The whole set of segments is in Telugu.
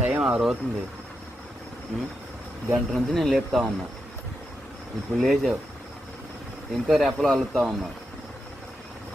టైం ఆరు అవుతుంది. గంట నుంచి నేను లేపుతా ఉన్నా. ఇప్పుడు లేచావు. ఇంకా రెప్పలు అల్లుతా ఉన్నావు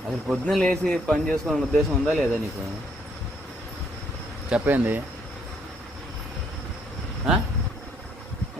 అసలు పొద్దున లేచి పని చేసుకోవాలని ఉద్దేశం ఉందా లేదా నీకు? చెప్పండి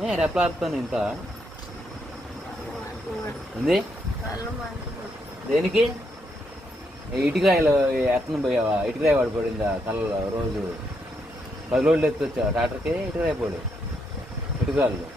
ఏ రెప్పలు ఆడుతాను ఇంకా? ఉంది దేనికి? ఇటుకాయలు ఎత్తన పోయావా? ఇటుకాయ పడిపోయిందా కళ్ళలో రోజు? పది రోజులు ఎత్తి డాక్టర్కి ఇటు పోడు ఇటుకాయలు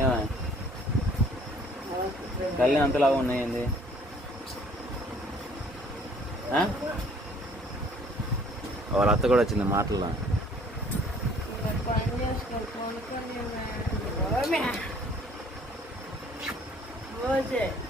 ఏమా? కళ్ళు అంతలాగా ఉన్నాయండి. వాళ్ళ అత్త కూడా వచ్చింది మాటల్లో. పని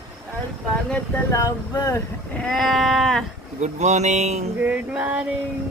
గుడ్ మార్నింగ్ గుడ్ మార్నింగ్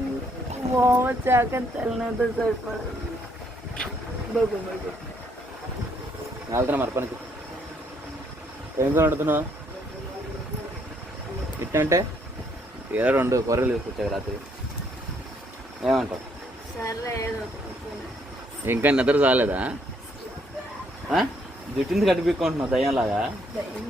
మోమ చాకని తలనతో సరిపడదు బాబు బాబు. వెళ్తున్నా మరి పనికి. ఏం పని అడుగుతున్నావు ఇట్టంటే ఏదో రెండు కూరలు తీసుకొచ్చావు రాత్రి. ఏమంటావు? ఇంకా నిద్ర చాలేదా ఆ? జుట్టింది కట్టిపిక్కుంటున్నావు దయ్యంలాగా?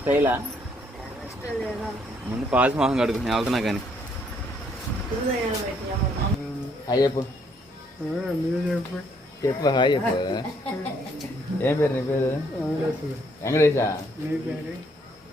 స్టైలా? ముందు పాస్ మొహం కడుగు నేను వెళ్తున్నా కానీ. హాయ్ చెప్పు. చెప్పు. హాయ్ చెప్పు. ఏం పేరు నీ పేరు? వెంకటేశా?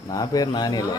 నా పేరు? నానిలే.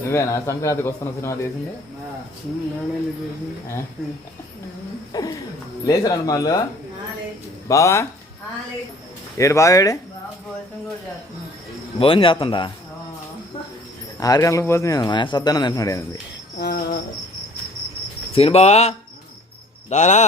నువ్వేనా? సంక్రాంతికి వస్తున్న సినిమా తీసింది? లేచారండి వాళ్ళు బావా? ఏడు బావేడే బాబు భోజనం చేస్తుండా? ఆరు గంటలకు భోజనం సద్దనం తింటున్నాడు ఏంది? సీను బావా. దారా.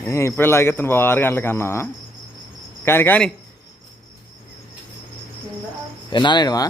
ఏ, ఇప్పుడే లాగెత్తాను బావ ఆరు గంటలకు అన్నా. కానీ కానీ. ఎన్నానేడుమా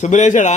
సుబ్బు లేచాడా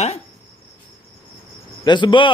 రే సుబ్బు!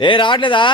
ఏ రావట్లేదా?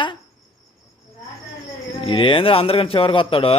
ఇదేంద్ర అందరికన్నా చివరికి వస్తాడు.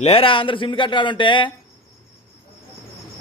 లేరా అందరు సిమ్ కట్టాడు ఉంటే?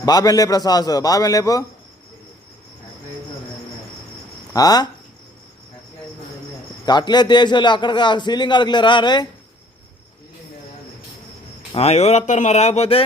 బాబేం లేపు ప్రసాద్ బాబేం లేపు? ఆ? కట్లే తీసేళ్ళు అక్కడ సీలింగ్ అడగలేరా రే? ఎవరు వస్తారు మరి రాకపోతే?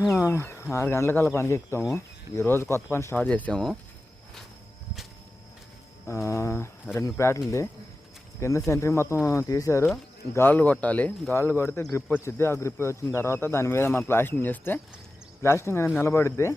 ఆరు ఆరు గంటలకల్లా పనికి ఎక్కుతాము ఈరోజు కొత్త పని స్టార్ట్ చేసాము. రెండు రెండు ఉంది కింద సెంటరింగ్ మొత్తం తీశారు. గాళ్ళు కొట్టాలి. గాళ్ళు కొడితే గ్రిప్ వచ్చింది ఆ గ్రిప్ వచ్చిన తర్వాత దాని మీద మనం ప్లాస్టింగ్ చేస్తే ప్లాస్టింగ్ అనేది నిలబడిద్ది.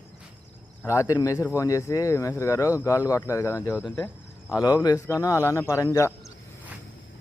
రాత్రి మేసర్ ఫోన్ చేసి మేసర్ గారు గాళ్ళు కొట్టలేదు కదా అని చెబుతుంటే ఆ లోపల ఇసుకను అలానే పరంజా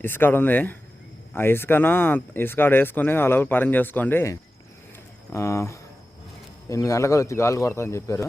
ఇసుకాడ ఉంది. ఆ ఇసుకను ఇసుకాడ వేసుకొని ఆ లోపల పరం చేసుకోండి ఎనిమిది గంటలకు వచ్చి గాలి కొడతా అని చెప్పారు.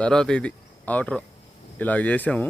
తర్వాత ఇది అవుటర్ ఇలా చేసాము.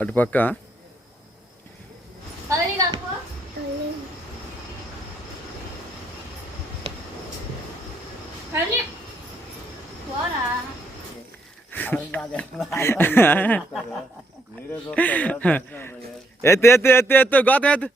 అటుపక్క ఎత్తు ఎత్తు ఎత్తు ఎత్తు గోతం ఎత్తు.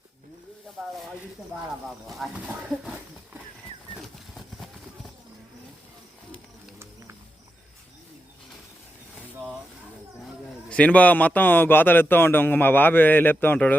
సినిమా మొత్తం గోతాలు ఎత్తూ ఉంటాం. మా బాబు లేపుతూ ఉంటాడు.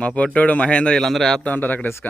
మా పొట్టోడు మహేంద్ర వీళ్ళందరూ వేస్తూ ఉంటారు అక్కడ ఇసుక.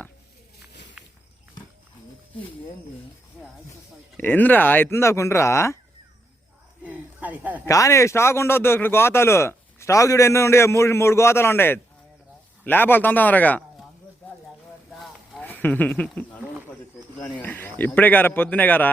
ఎందురా ఎత్తుందా కుండ్రా కానీ స్టాక్ ఉండొద్దు ఇక్కడ గోతాలు. స్టాక్ చూడు ఎన్ని ఉండే మూడు మూడు గోతాలు ఉండే లేపాలి తొందరగా. ఇప్పుడే గారా పొద్దునే గారా?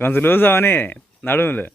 కొంచెం లూజ్ అవని నడుములు.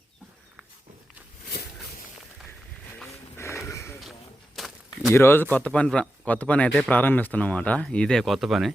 ఈరోజు కొత్త పని ప్ర- కొత్త పని అయితే ప్రారంభిస్తున్నమాట ఇదే కొత్త పని.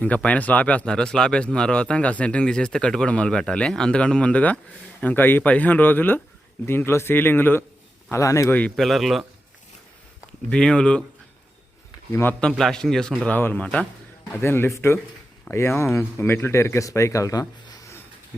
ఇంకా పైన స్లాబ్ వేస్తున్నారు. స్లాబ్ వేసిన తర్వాత ఇంకా సెంటరింగ్ తీసేస్తే కట్టుబడి మొదలు పెట్టాలి. అందుకంటే ముందుగా ఇంకా ఈ పదిహేను రోజులు దీంట్లో సీలింగ్లు అలానే ఈ పిల్లర్లు భీములు ఈ మొత్తం ప్లాస్టింగ్ చేసుకుంటూ రావాలన్నమాట. అదే లిఫ్ట్. అయ్యాము మెట్లు టేరికేసి పైకి వెళ్ళటం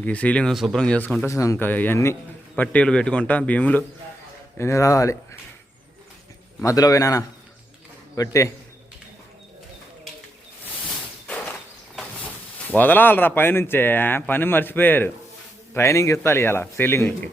ఈ సీలింగ్ శుభ్రం చేసుకుంటా ఇంకా ఇవన్నీ పట్టీలు పెట్టుకుంటా భీములు ఇవన్నీ రావాలి. మధ్యలో పోయినా పెట్టే. వదలాలరా పైనుంచే. పని మర్చిపోయారు. ట్రైనింగ్ ఇస్తాలి ఇలా సీలింగ్కి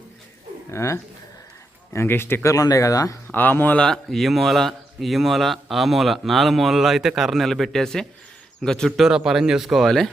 ఇంకా ఈ స్టిక్కర్లు ఉన్నాయి కదా ఆ మూల ఈ మూల ఈ మూల ఆ మూల. నాలుగు మూలలో అయితే కర్ర నిలబెట్టేసి ఇంకా చుట్టూరా పరం చేసుకోవాలి.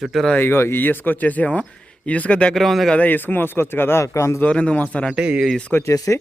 చుట్టూరా ఇగో ఈ ఇసుక వచ్చేసి ఏమో ఈ ఇసుక దగ్గర ఉంది కదా ఇసుక మోసుకోవచ్చు కదా అంత దూరం ఎందుకు మోస్తారంటే ఈ ఇసుక వచ్చేసి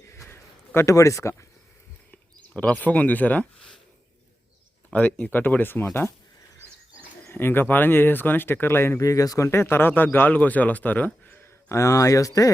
కట్టుబడి ఇసుక. రఫ్గా ఉంది చూసారా? అది ఈ కట్టుబడి ఇసుక ఇంకా పాలన చేసేసుకొని స్టిక్కర్లు అవన్నీ పీకేసుకుంటే తర్వాత గాళ్ళు కోసే వాళ్ళు వస్తారు. అవి వస్తే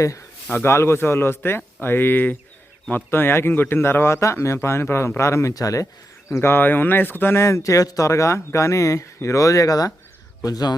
ఆ గాలి కోసే వాళ్ళు వస్తే అవి మొత్తం యాకింగ్ కొట్టిన తర్వాత మేము పని ప్రారంభించాలి. ఇంకా ఉన్న ఇసుకతోనే చేయొచ్చు త్వరగా కానీ ఈ రోజే కదా కొంచెం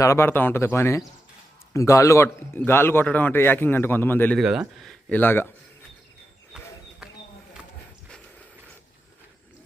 తడబడతా ఉంటుంది పని. గాళ్ళు కొట్ గాళ్ళు కొట్టడం అంటే యాకింగ్ అంటే కొంతమంది తెలియదు కదా ఇలాగా.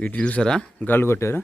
ఇటు చూసారా? గాళ్ళు కొట్టారు.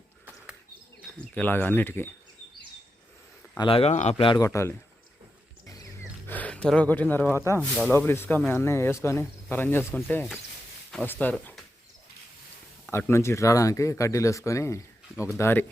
ఇలాగ అన్నిటికీ. అలాగా ఆ ప్లాట్ కొట్టాలి. తెరవ కొట్టిన తర్వాత లోపల ఇసుక మేము అన్నీ వేసుకొని పరం చేసుకుంటే వస్తారు. అటు నుంచి ఇటు రావడానికి కడ్డీలు వేసుకొని ఒక దారి.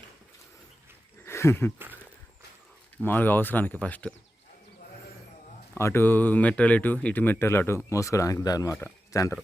మామూలుగా అవసరానికి ఫస్ట్. అటు మెట్టెలు ఇటు ఇటు మెట్టెలు అటు మోసుకోవడానికి దారి అనమాట సెంటర్.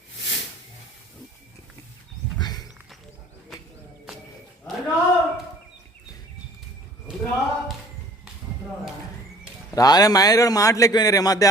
రాలే మైరోడు మాటలు ఎక్కువైనారు ఈ మధ్య.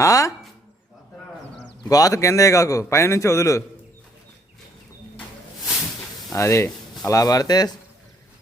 ఆ? గోత కిందే కాకు పైనుంచి వదులు. అదే అలా పడితే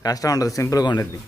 కష్టం ఉండదు సింపుల్గా ఉండద్ది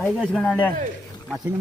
ఒక లైక్ వేసుకోండి మా చిన్న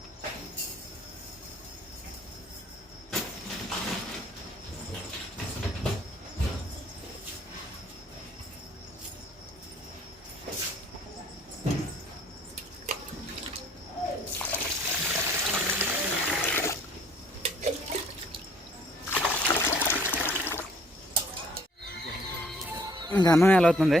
ఇంకా అన్నం ఎలా అవుతుంది?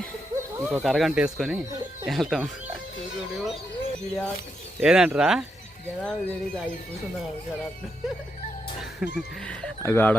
ఇంకొక అరగంట వేసుకొని వెళ్తాం. ఏదంటరా? అవి అది ఆడ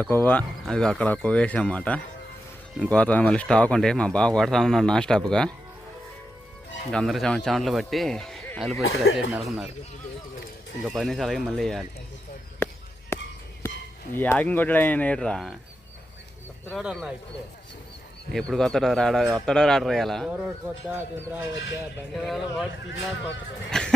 అది అక్కడ కొవ్వ వేసామన్నమాట. ఇంకోత మళ్ళీ స్టాక్ ఉండే మా బావ కొడతా ఉన్నాడు నా స్టాప్గా. ఇంక అందరూ చెమ చెమటలు బట్టి అలిపోయి కాసేపు నెలకొన్నారు ఇంకా పది నిమిషాలు అలాగే మళ్ళీ వేయాలి. ఈ యాగింగ్ కొట్టడం ఆయన ఏట్రా ఇప్పుడే. ఎప్పుడు కొత్తడో రాడో వస్తాడో రాడు వేయాలా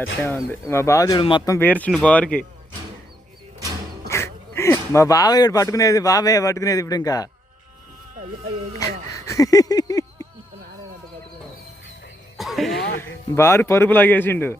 అట్టే ఉంది. మా బావ చూడు మొత్తం పేర్చిండు బావరికి. మా బావ ఇప్పుడు పట్టుకునేది బాబాయ్ పట్టుకునేది ఇప్పుడు ఇంకా. బారు పరుపు లాగేసిండు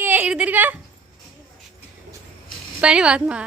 యాడికి ఇటు తిరిగా. పని పోతున్నా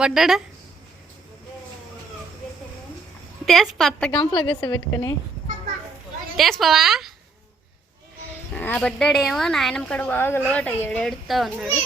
బొడ్డాడా. టేస్ట్ పత్త గంపలో కూర్చోబెట్టుకొని టేస్ట్ పోవా? ఆ బొడ్డాడేమో నాయనమ్మ కూడా బాగా లోటు అయ్యాడు ఎడుతూ ఉన్నాడు.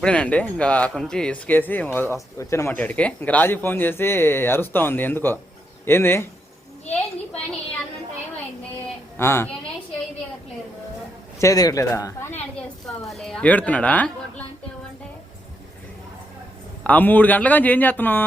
ఇప్పుడేనండి. ఇంకా అక్కడి నుంచి ఇసుకేసి వచ్చానమాట ఇక్కడికి. ఇంకా రాజీ ఫోన్ చేసి అరుస్తా ఉంది. ఎందుకో? ఏంది? చేయదిగట్లేదా ఏడుతున్నాడా? ఆ మూడు గంటల నుంచి ఏం చేస్తున్నావు?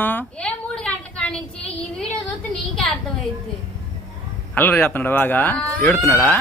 అల్లరి చేస్తున్నాడా బాగా? ఏడుతున్నాడా?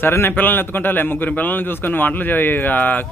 సరే నేను పిల్లల్ని ఎత్తుకుంటాలే. ముగ్గురు పిల్లల్ని చూసుకొని వంటలు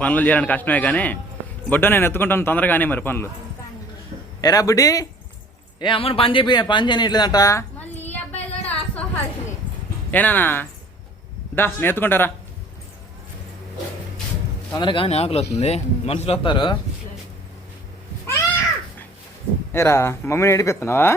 పనులు చేయడానికి కష్టమే కానీ బుడ్డ నేను ఎత్తుకుంటాను తొందరగానే మరి పనులు. ఎరా బుడ్డి? ఏ అమ్మను పని చెప్పి పని చేయట్లేదంట మళ్ళీ ఏనానా దా నేను ఎత్తుకుంటారా? తొందరగా ఆకలి వస్తుంది. మనుషులు వస్తారు. ఏరా మమ్మీని ఏడిపిస్తున్నావా?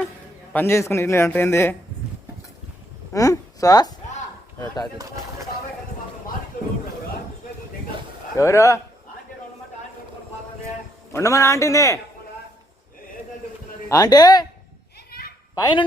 పని చేసుకుని ఇల్లు అంటే ఏంది? సాస్? ఎవరు? ఉండమని ఆంటీని? ఆంటీ? పైన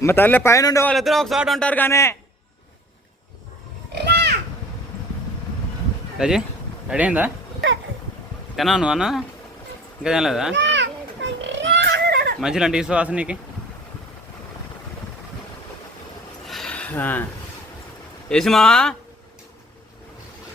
అమ్మ తల్లి పైన వాళ్ళిద్దరూ ఒక చోట ఉంటారు కానీ. రజీ రెడీ అయిందా? తిన్నావు నువ్వు అన్న? ఇంకా తినలేదా? మంచిగా అంటే విశ్వాసం నీకు. వేసిమా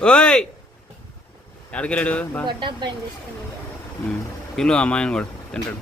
ఓయ్! తీసుకున్నాడు పిల్లు అమ్మాయిని కూడా తింటాడు.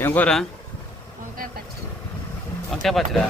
ఏం కూర? వంకాయ పచ్చడి.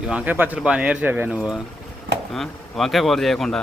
ఈ వంకాయ పచ్చడి బాగా నేర్చావే నువ్వు? వంకాయ కూర చేయకుండా.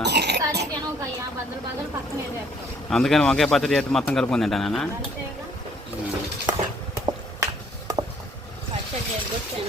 అందుకని వంకాయ పచ్చడి చేస్తే మొత్తం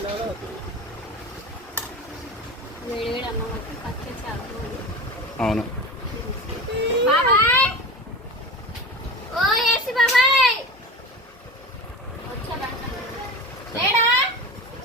రోజులు అవుతుంది వేడి వేడి అన్నం అంటే పచ్చడి చాలా బాగుంది. అవును.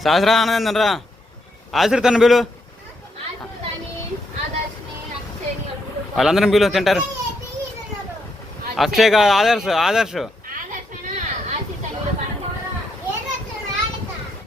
సహస్రా ఆనందం రా. ఆశ్రిత బిలు వాళ్ళందరం బిలు తింటారు. అక్షయ్ కాదు ఆదర్శ్ ఆదర్శ్.